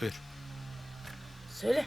Buyur. Söyle.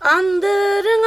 Andırın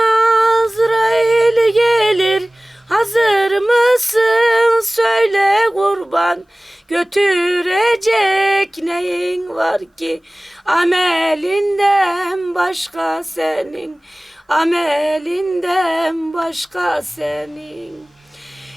Azrail gelir. Hazır mısın? Söyle kurban. Götürecek neyin var ki? Amelinden başka senin. Amelinden başka senin.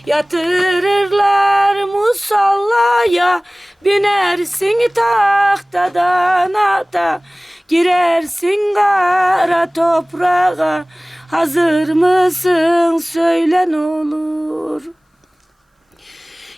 Yatırırlar musallaya Binersin tahtadan ata Girersin kara toprağa. Hazır mısın söyle ne olur.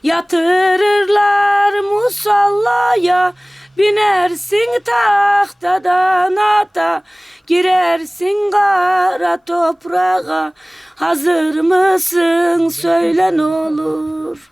Yatırırlar musallaya Binersin tahtadan ata. Girersin kara toprağa Hazır mısın söyle ne olur.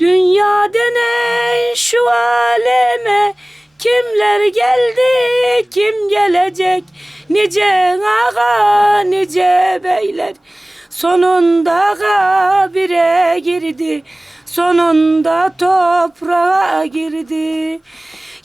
Dünya denen şu aleme Kimler geldi kim gelecek? Nice ağa nice beyler. Sonunda kabire girdi Sonunda toprağa girdi.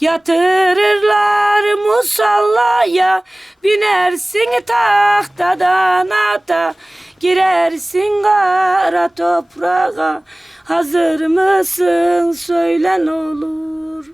Yatırırlar musallaya Binersin tahtadan ata Girersin kara toprağa Hazır mısın? Söyle ne olur.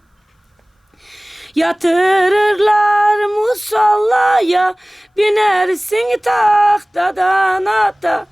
Yatırırlar musallaya. Binersin tahtadan ata.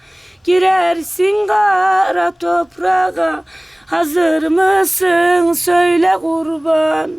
Girersin kara toprağa. Hazır mısın? Söyle kurban